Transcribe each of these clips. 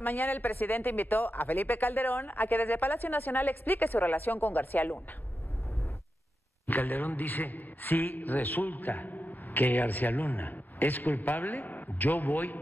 Mañana el presidente invitó a Felipe Calderón a que desde Palacio Nacional explique su relación con García Luna. Calderón dice, si resulta que García Luna es culpable, yo voy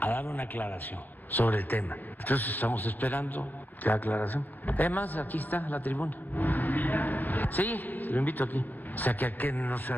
a dar una aclaración sobre el tema. Entonces estamos esperando la aclaración. Además, aquí está la tribuna. Sí, lo invito aquí. O sea, que, nos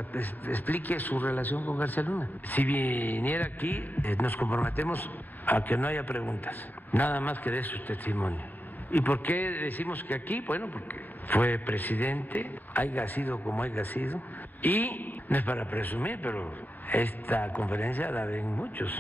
explique su relación con García Luna. Si viniera aquí, eh, nos comprometemos a que no haya preguntas, nada más que de su testimonio. ¿Y por qué decimos que aquí? Bueno, porque fue presidente, haya sido como haya sido, y no es para presumir, pero esta conferencia la ven muchos.